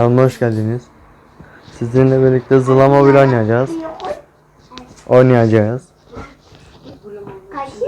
Kanalıma hoş geldiniz. Sizinle birlikte Zula Mobil oynayacağız. Oynayacağız.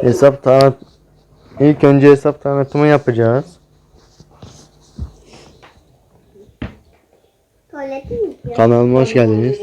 Hesap tanıt İlk önce hesap tanıtımı yapacağız. Kanalıma hoş geldiniz.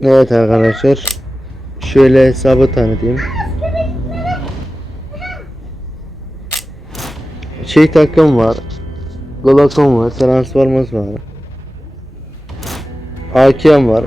Evet arkadaşlar. Şöyle hesabı tanıtayım. Şey takım var. Glockom var. Transformers var. AKM var.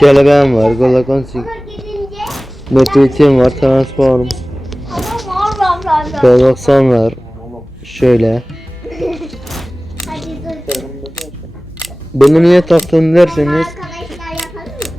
Kelebeğim var. Gidince Metritim var. Transform. hava var var var var. P90 var. Şöyle. Bunu niye taktım derseniz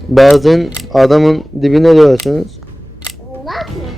bazen adamın dibine mı?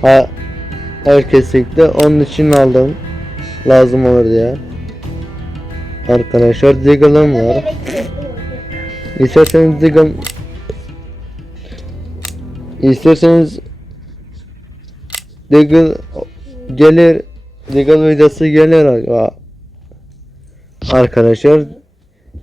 Ha, herkeslikte onun için aldım. Lazım olur diye. Arkadaşlar Diggle'ım var. İsterseniz Diggle İsterseniz Diggle gelir Diggle videosu gelir ar- arkadaşlar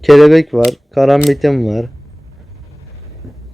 kelebek var karambitim var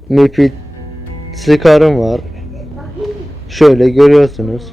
mipit sıkarım var şöyle görüyorsunuz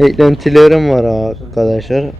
eklentilerim var arkadaşlar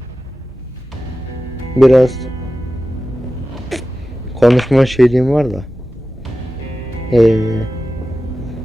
biraz konuşma şeyliğim var da. Ee,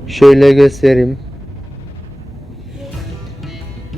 şöyle göstereyim.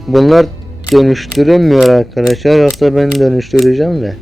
Bunlar dönüştürülmüyor arkadaşlar. Yoksa ben dönüştüreceğim de.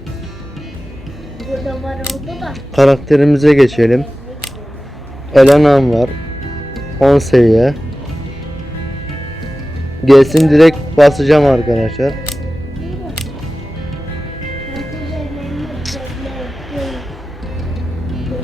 Burada var oldu da. Karakterimize geçelim. Elana'm var. 10 seviye. Gelsin direkt basacağım arkadaşlar.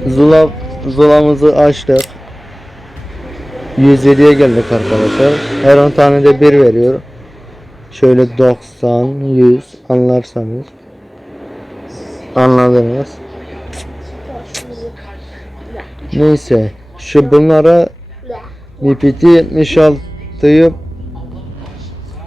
Zula Zula'mızı açtık. 107'ye geldik arkadaşlar. Her 10 tane de 1 veriyor. Şöyle 90, 100 anlarsanız. Anladınız. Neyse. Şu bunlara MPT 76'yı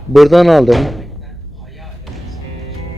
buradan aldım.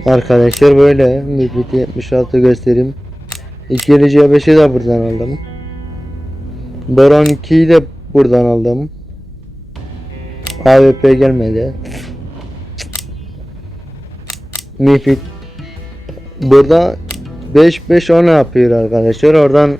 Arkadaşlar böyle MPT 76 göstereyim. İkili C5'i de buradan aldım. Boron 2'yi de buradan aldım. AWP gelmedi. Mifit burada 5 5 10 yapıyor arkadaşlar. Oradan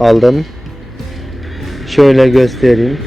aldım. Şöyle göstereyim.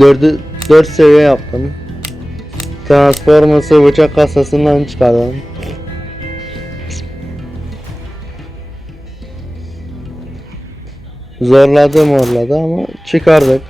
4 4 seviye yaptım. Transformers'ı bıçak kasasından çıkardım. Zorladı morladı ama çıkardık.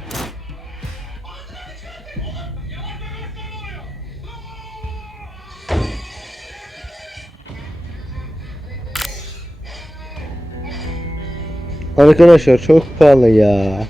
Arkadaşlar çok pahalı ya.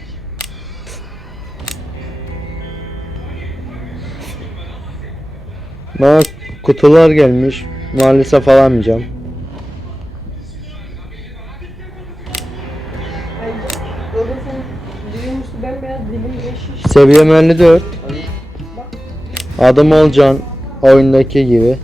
Bana kutular gelmiş. Maalesef alamayacağım. Seviyem 54. Adım Olcan. Oyundaki gibi.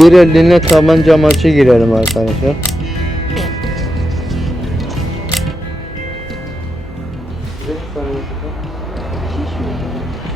Bir eline tabanca maçı girelim arkadaşlar.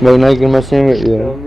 Oyuna girmesini bekliyorum.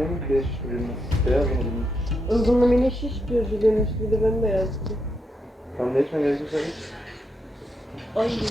Uzunluğum yine şiş diyor dilim üstü de bembeyaz. Tam geçme gerekirse Ay güzel.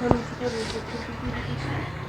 Hani çıkarıyor.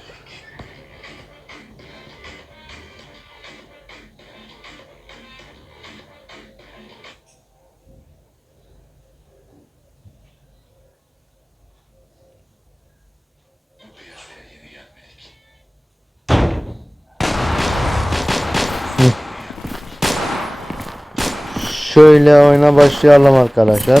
Şöyle oyuna başlayalım arkadaşlar.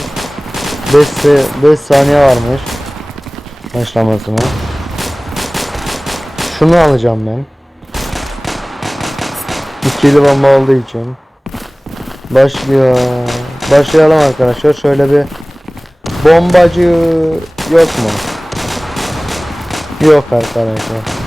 5 5 saniye varmış başlamasına. Şunu alacağım ben. İkili bomba olduğu için. Başlıyor. Başlayalım arkadaşlar. Şöyle bir bombacı yok mu? Yok arkadaşlar.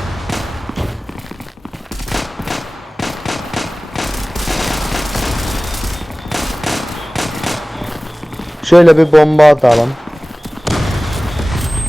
Şöyle bir bomba atalım.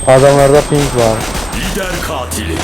Adamlarda ping var. Lider katili.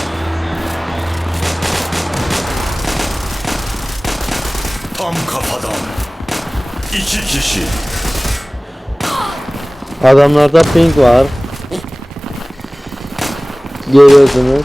Tam kafadan. İki kişi. Adamlarda ping var. Görüyorsunuz.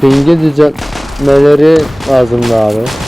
Ping'i düzeltmeleri lazımdı abi.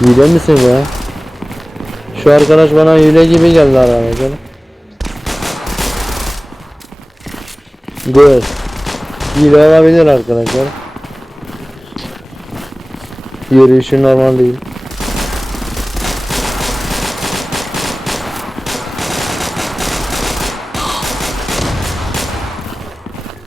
Hile misin be? Şu arkadaş bana hile gibi geldi arkadaşlar. Dur. Hile olabilir arkadaşlar. Yürüyüşü normal değil.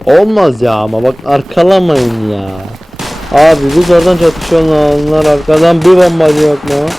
Olmaz ya ama bak arkalamayın ya. Abi biz oradan çatışıyorlar onlar arkadan bir bombacı yok mu?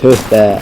Tüh be.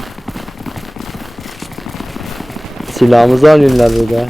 Silahımızı alıyorlar bir de.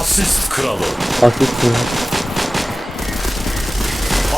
Asist kralı. Asist mi?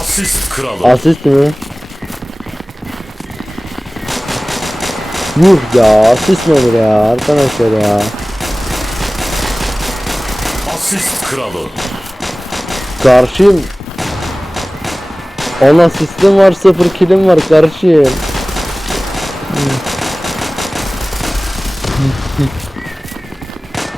Asist kralı. Asist mi? Yuh ya asist mi olur ya arkadaşlar ya. Asist kralı. Karşıyım. 10 asistim var 0 kilim var karşıyım.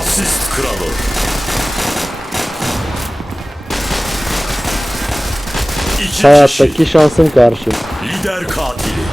Asist kralı. İki kişi. Hayattaki şansım karşı. Lider katili.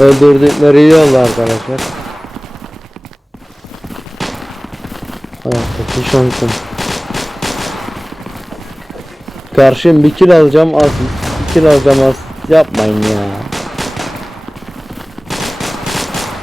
Öldürdükleri iyi oldu arkadaşlar. Hayattaki şansım. Karşıyım bir kill alacağım az. Bir kill alacağım az. Yapmayın ya.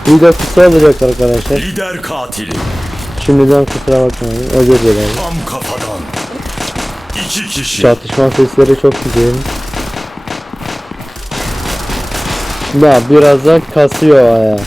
Video kısa olacak arkadaşlar. Lider katili. Şimdiden kusura bakmayın. Özür dilerim. Tam kafadan. İki kişi. Çatışma sesleri çok güzel. Ya birazdan kasıyor ya.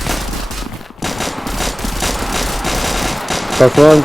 Kasman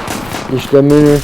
işlemini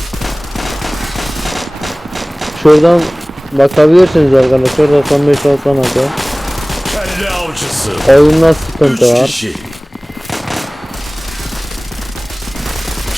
Şuradan bakabilirsiniz arkadaşlar 95 olsana da. Kelle avcısı. Oyunda Üç sıkıntı var. kişi.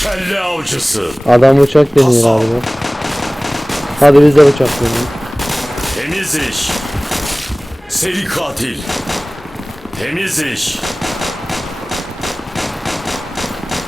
Kelle avcısı. Adam uçak deniyor abi. Hadi biz de uçak deneyelim. Temiz iş. Seri katil. Temiz iş.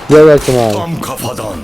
Gel bakayım abi. Tam kafadan.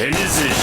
Temiz iş.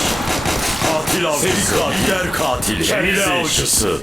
Katil avcısı. Seri katil. Lider katili. Kelle avcısı.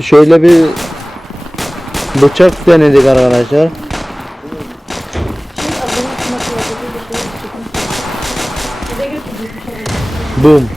Şöyle bir bıçak denedik arkadaşlar. Boom.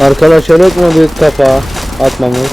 Arkadaşlar yok mu bir kafa atmamız?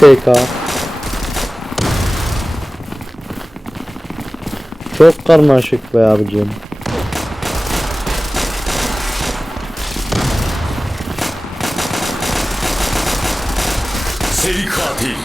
TK. Çok karmaşık be abicim. Seri katil.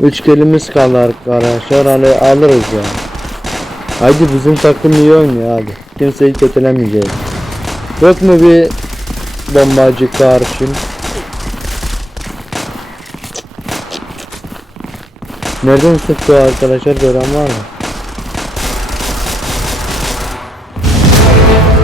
Üç kelimiz kaldı arkadaşlar. Hani alırız ya. Haydi bizim takım iyi oynuyor hadi. Kimseyi kötülemeyeceğiz. Yok mu bir bombacı karşım? Nereden sıktı arkadaşlar gören var mı?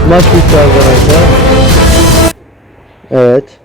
Maç bitti arkadaşlar. Evet.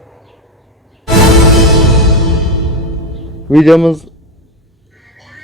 Videomuz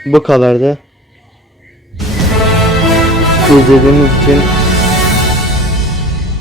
bu kadardı. İzlediğiniz için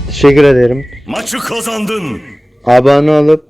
teşekkür ederim. Maçı kazandın. Abone olup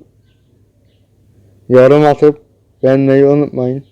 yorum atıp beğenmeyi unutmayın.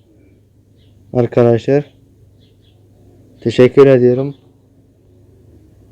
Arkadaşlar. Teşekkür ediyorum.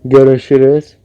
Görüşürüz.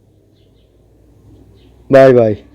Bay bay.